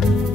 Bye.